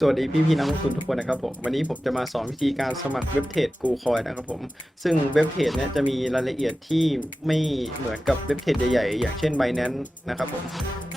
สวัสดีพี่พี่นักลงทุนทุกคนนะครับผมวันนี้ผมจะมาสอนวิธีการสมัครเว็บเทรดกูคอยนะครับผมซึ่งเว็บเทรดเนี่ยจะมีรายละเอียดที่ไม่เหมือนกับเว็บเทรดใหญ่ๆ อย่างเช่นไบแนนนะครับผม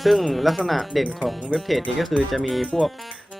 ซึ่งลักษณะเด่นของเว็บเทรดนี้ก็คือจะมีพวก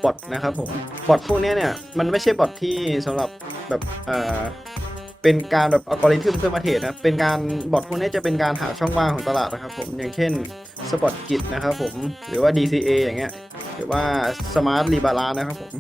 บอทนะครับผมบอทพวกเนี้ยเนี่ยมันไม่ใช่บอทที่สำหรับแบบเอ่อ เป็นการแบบอัลกอริทึมเพื่อมาเทรดนะเป็นการบอทพวกนี้จะเป็นการหาช่องว่างของตลาดนะครับผมอย่างเช่นสปอตกิจนะครับผมหรือว่า DCA อย่างเงี้ยหรือว่า Smart r e b a l a n c e นะครับผม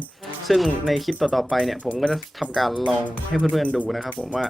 ซึ่งในคลิปต่อๆไปเนี่ยผมก็จะทำการลองให้เพื่อนๆดูนะครับผมว่า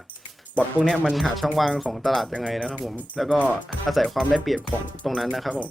บอทพวกนี้มันหาช่องว่างของตลาดยังไงนะครับผมแล้วก็อาศัยความได้เปรียบของตรงนั้นนะครับผม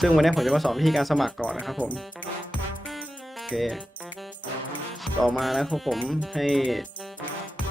ซึ่งวันนี้ผมจะมาสอนวิธีการสมัครก่อนนะครับผมโอเค ต่อมานะครับผมให้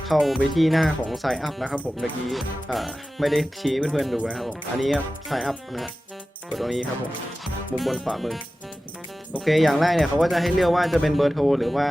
เข้าไปที่หน้าของ Sign Up นะครับผมเมื่อกี้อ่าไม่ได้ชี้เพื่อนๆดูนะครับผมอันนี้ Sign Up นะฮะกดตรงนี้ครับผมมุมบนขวามือโอเค อย่างแรกเนี่ยเขาก็จะให้เลือกว่าจะเป็นเบอร์โทรหรือว่า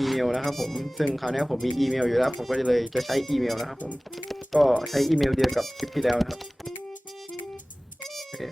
อีเมลนะครับผม ซึ่งคราวนี้ผมมีอีเมลอยู่แล้ว ผมก็เลยจะใช้อีเมลนะครับผม ก็ใช้อีเมลเดียวกับคลิปที่แล้วนะครับ โอเค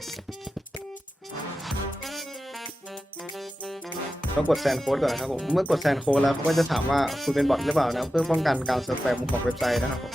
ก็กดแซนโค้ดก่อนนะครับผม เมื่อกดแซนโค้ดแล้วเขาก็จะถามว่าคุณเป็นบอทหรือเปล่านะ เพื่อป้องกันการสแปมของเว็บไซต์นะครับผม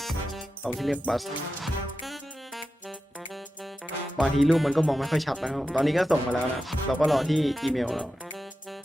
ตรงที่เรียกบัสบางทีรูปมันก็มองไม่ค่อยชัดนะครับ ตอนนี้ก็ส่งมาแล้วนะ เราก็รอที่อีเมลเรา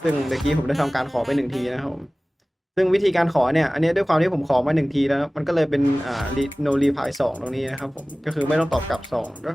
ซึ่งเมื่อกี้ผมได้ทำการขอไปหนึ่งทีนะครับผมซึ่งวิธีการขอเนี่ย อันนี้ด้วยความที่ผมขอมาหนึ่งทีแล้ว มันก็เลยเป็นอ่า no reply สองตรงนี้นะครับผม ก็คือไม่ต้องตอบกลับสองก็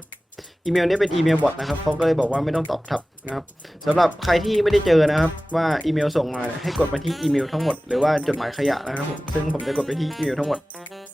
อีเมลนี้เป็นอีเมลบอทนะครับเขาก็เลยบอกว่าไม่ต้องตอบกลับนะครับสำหรับใครที่ไม่ได้เจอนะครับ ว่าอีเมลส่งมาให้กดมาที่อีเมลทั้งหมดหรือว่าจดหมายขยะนะครับผมซึ่งผมจะกดไปที่อีเมลทั้งหมด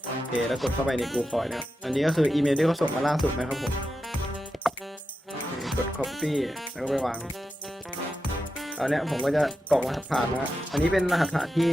โอเคแล้วกดเข้าไปใน Google Call นะครับอันนี้ก็คืออีเมลที่เขาส่งมาล่าสุดนะครับผมกด copy แล้วก็ไปวางตอนเนี้ยผมก็จะกรอกรหัสผ่านนะอันนี้เป็นรหัสผ่านที่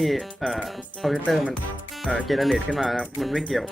คอมพิวเตอร์มันเอ่อเจเนเรตขึ้นมานะมันไม่เกี่ยว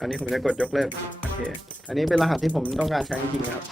อันนี้ผมจะกดยกเลิกโอเคอันนี้เป็นรหัสที่ผมต้องการใช้จริงๆนะครับ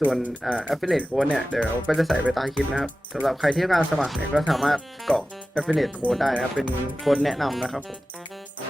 ส่วนอ่า affiliate code เนี่ยเดี๋ยวก็จะใส่ไปใต้คลิปนะครับสำหรับใครที่ต้องการสมัครเนี่ยก็สามารถกรอก affiliate code ได้นะครับ เป็นโค้ดแนะนำนะครับผม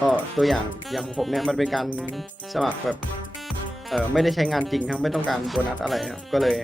ก็ตัวอย่างอย่างของผมเนี่ยมันเป็นการสมัครแบบเออไม่ได้ใช้งานจริงครับไม่ต้องการโบนัสอะไรครับ ก็เลย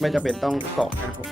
ไม่จำเป็นต้องกรอกนะครับผม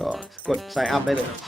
ก็กด sign up ได้เลยครับ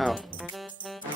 อ้าว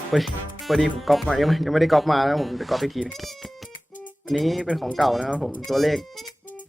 พอดีพอดีผมก๊อปมายังไม่ยังไม่ได้ก๊อปมานะผมจะก๊อปอีกทีนึง อันนี้เป็นของเก่านะครับผมตัวเลข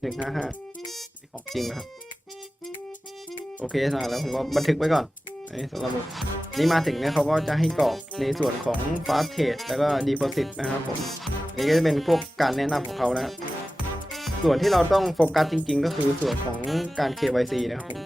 หนึ่งห้าห้านี่ของจริงนะครับ โอเคสำหรับแล้วผมก็บันทึกไว้ก่อนอันนี้สำหรับนี่มาถึงเนี่ยเขาก็จะให้กรอกในส่วนของ fast trade แล้วก็ deposit นะครับผมอันนี้ก็จะเป็นพวกการแนะนำของเขานะครับส่วนที่เราต้องโฟกัสจริง ๆ ก็คือส่วนของการ KYC นะครับผม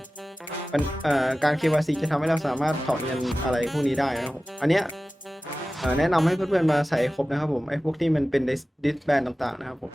มันเอ่อการ KYC จะทำให้เราสามารถถอนเงินอะไรพวกนี้ได้นะครับอันเนี้ย แนะนำให้เพื่อนๆมาใส่ครบนะครับผมไอ้พวกที่มันเป็นดิสแบนต่างๆนะครับผม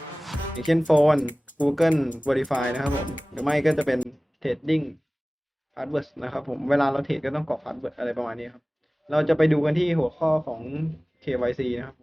อย่างเช่นโฟน Google Verify นะครับผมหรือไม่ก็จะเป็น Trading Password นะครับผมเวลาเราเทรดก็ต้องกรอก Password อะไรประมาณนี้ครับ เราจะไปดูกันที่หัวข้อของ KYC นะครับ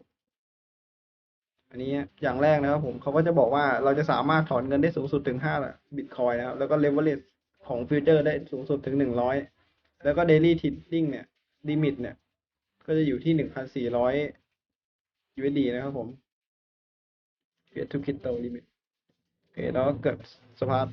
อันนี้อย่างแรกนะครับผมเขาก็จะบอกว่าเราจะสามารถถอนเงินได้สูงสุดถึง5บิตคอยนะครับแล้วก็เลเวลเลของฟิวเจอร์ได้สูงสุดถึง100แล้วก็ daily trading เนี่ยลิมิตเนี่ย ก็จะอยู่ที่1,400 USD นะครับผม Peer to crypto limit โอเคแล้วเกิดสภาพ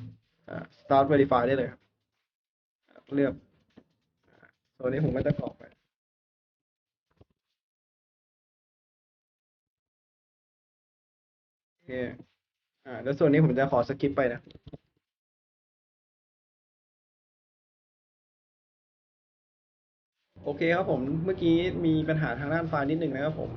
อ่า start verify ได้เลยครับ เลือกตัวนี้ผมก็จะกรอกไปโอเคอ่าแล้วส่วนนี้ผมจะขอสกิปไปนะ โอเคครับผมเมื่อกี้มีปัญหาทางด้านไฟล์นิดหนึ่งนะครับผม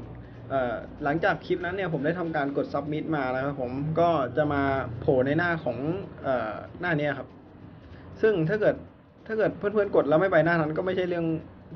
หลังจากคลิปนั้นเนี่ยผมได้ทำการกด submit มาแล้วครับผมก็จะมาโผล่ในหน้าของอหน้านี้ครับ ซึ่งถ้าเกิดถ้าเกิดเพื่อนๆกดแล้วไม่ไปหน้านั้นก็ไม่ใช่เรื่อง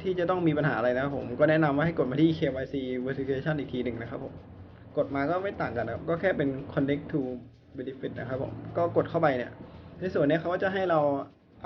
ที่จะต้องมีปัญหาอะไรนะครับผมก็แนะนำว่าให้กดมาที่ KYC verification อีกทีหนึ่งนะครับผมกดมาก็ไม่ต่างกันครับก็แค่เป็น connect to benefit นะครับผมก็กดเข้าไปเนี่ย ในส่วนนี้เขาก็จะให้เรา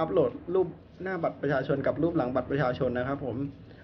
อัปโหลดรูปหน้าบัตรประชาชนกับรูปหลังบัตรประชาชนนะครับ ผม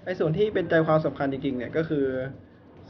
ไอ้ส่วนที่เป็นใจความสำคัญจริงๆเนี่ยก็คือ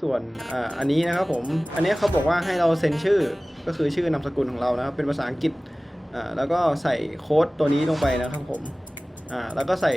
ส่วนอ่าอันนี้นะครับผมอันนี้เขาบอกว่าให้เราเซ็นชื่อก็คือชื่อนามสกุลของเรานะครับเป็นภาษาอังกฤษอ่าแล้วก็ใส่โค้ดตัวนี้ลงไปนะครับผมอ่าแล้วก็ใส่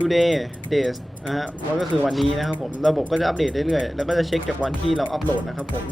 today days นะฮะว่าก็คือวันนี้นะครับผม ระบบก็จะอัปเดตเรื่อยๆ แล้วก็จะเช็คจากวันที่เราอัปโหลดนะครับผม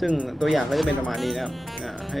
ซึ่งตัวอย่างก็จะเป็นประมาณนี้นะครับให้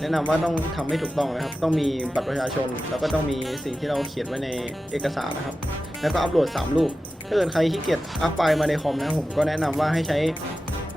แนะนำว่าต้องทำให้ถูกต้องนะครับ ต้องมีบัตรประชาชน แล้วก็ต้องมีสิ่งที่เราเขียนไว้ในเอกสารนะครับ แล้วก็อัปโหลด 3 รูป ถ้าเกิดใครขี้เกียจอัพไฟล์มาในคอมนะผมก็แนะนำว่าให้ใช้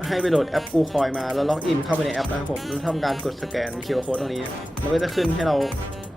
ให้ไปโหลดแอป Google Coin มาแล้วล็อกอินเข้าไปในแอปนะครับผมแล้วทำการกดสแกน QR Code ตรงนี้ มันก็จะขึ้นให้เรา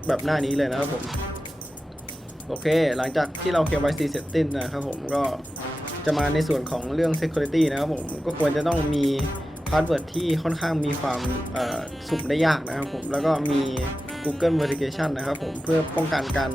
แบบหน้านี้เลยนะครับผม โอเค หลังจากที่เรา KYC เสร็จสิ้นนะครับผมก็จะมาในส่วนของเรื่อง Security นะครับผมก็ควรจะต้องมีพาสเวิร์ดที่ค่อนข้างมีความสุ่มได้ยากนะครับผมแล้วก็มี Google Verification นะครับผมเพื่อป้องกันการ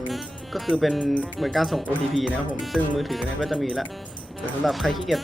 ก็คือเป็นเหมือนการส่ง OTP นะครับผมซึ่งมือถือเนี่ยก็จะมีละแต่สำหรับใครขี้เกียจ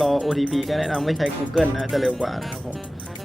รอ OTP ก็แนะนำให้ใช้ Google นะจะเร็วกว่านะครับผม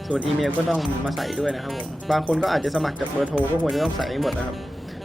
ส่วนอีเมลก็ต้องมาใส่ด้วยนะครับผมบางคนก็อาจจะสมัครจากเบอร์โทรก็ควรจะต้องใส่ให้หมดนะครับ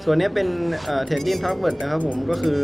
ส่วนนี้เป็นเอ่อ Tending Password นะครับผมก็คือ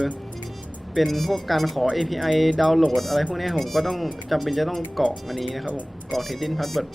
เป็นพวกการขอ API ดาวน์โหลด อะไรพวกนี้ผมก็ต้องจำเป็นจะต้องกรอกอันนี้นะครับผมกรอก Tending Password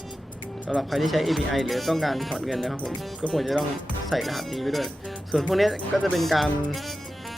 สำหรับใครที่ใช้ API หรือต้องการถอนเงินนะครับผมก็ควรจะต้องใส่รหัสนี้ไปด้วย ส่วนพวกนี้ก็จะเป็นการ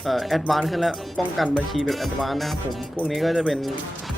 เอ่อ advance ขึ้นแล้วป้องกันบัญชีแบบ advance นะครับผมพวกนี้ก็จะเป็น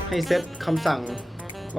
ให้เซตคำสั่ง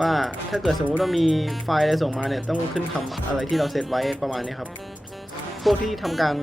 ว่าถ้าเกิดสมมติว่ามีไฟล์อะไรส่งมาเนี่ยต้องขึ้นคำอะไรที่เราเซตไว้ประมาณนี้ครับ พวกที่ทำการ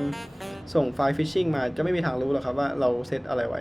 ส่งไฟล์ฟิชชิงมาจะไม่มีทางรู้หรอกครับว่าเราเซตอะไรไว้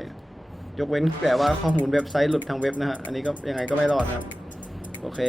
ยกเว้นแต่ว่าข้อมูลเว็บไซต์หลุดทางเว็บนะฮะ อันนี้ก็ยังไงก็ไม่รอดนะครับ โอเค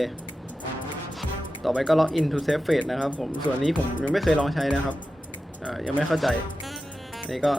ต่อไปก็ log in to save face นะครับผม ส่วนนี้ผมยังไม่เคยลองใช้นะครับยังไม่เข้าใจ อันนี้ก็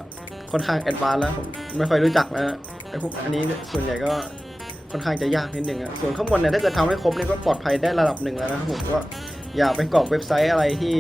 ค่อนข้างแอดวานแล้วผมไม่ค่อยรู้จักแล้วนะไอ้พวกอันนี้ส่วนใหญ่ก็ค่อนข้างจะยากนิดนึงอะส่วนข้างบนเนี่ยถ้าเกิดทำให้ครบเนี่ยก็ปลอดภัยได้ระดับหนึ่งแล้วนะครับผมว่าอย่าไปกรอกเว็บไซต์อะไรที่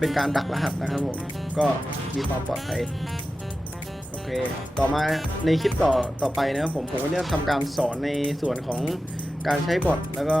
เป็นการดักรหัสนะครับผมก็มีความปลอดภัยโอเค ต่อมาในคลิปต่อต่อไปนะครับผมผมก็จะทำการสอนในส่วนของการใช้บอทแล้วก็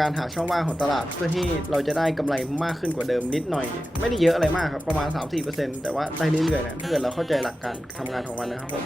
การหาช่องว่างของตลาด เพื่อที่เราจะได้กำไรมากขึ้นกว่าเดิมนิดหน่อย ไม่ได้เยอะอะไรมากครับประมาณ 3-4%แต่ว่าได้เรื่อยๆนะถ้าเกิดเราเข้าใจหลักการทำงานของมันนะครับผม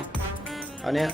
เอาเนี้ย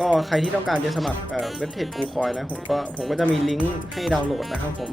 ก็ใครที่ต้องการจะสมัครเว็บเทรดกูคอยนะผมก็ผมก็จะมีลิงก์ให้ดาวน์โหลดนะครับผม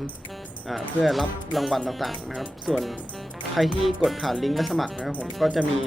เพื่อรับรางวัลต่างๆนะครับ ส่วนใครที่กดผ่านลิงก์และสมัครนะครับผมก็จะมี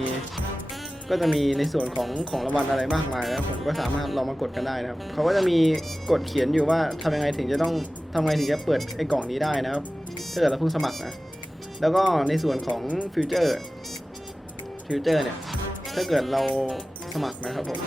ก็จะมีในส่วนของของรางวัลอะไรมากมายนะผมก็สามารถลองมากดกันได้นะครับเขาก็จะมีกฎเขียนอยู่ว่าทำยังไงถึงจะต้องทำไงถึงจะเปิดไอ้กล่องนี้ได้นะครับถ้าเกิดเราเพิ่งสมัครนะแล้วก็ในส่วนของฟิวเจอร์ฟิวเจอร์เนี่ยถ้าเกิดเราสมัครนะครับผม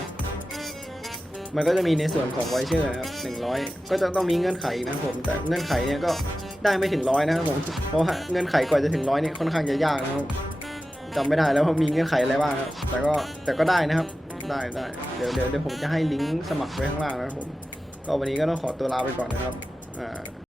มันก็จะมีในส่วนของไวเชอร์นะครับ100 ก็จะต้องมีเงื่อนไขนะครับผม แต่เงื่อนไขเนี่ยก็ได้ไม่ถึงร้อยนะครับผม เพราะว่าเงื่อนไขกว่าจะถึงร้อยเนี่ยค่อนข้างจะยากนะครับจำไม่ได้แล้วว่ามีเงื่อนไขอะไรบ้างครับ แต่ก็แต่ก็ได้นะครับ ได้ได้เดี๋ยวเดี๋ยวเดี๋ยวผมจะให้ลิงก์สมัครไว้ข้างล่างนะครับผม ก็วันนี้ก็ต้องขอตัวลาไปก่อนนะครับ อ่า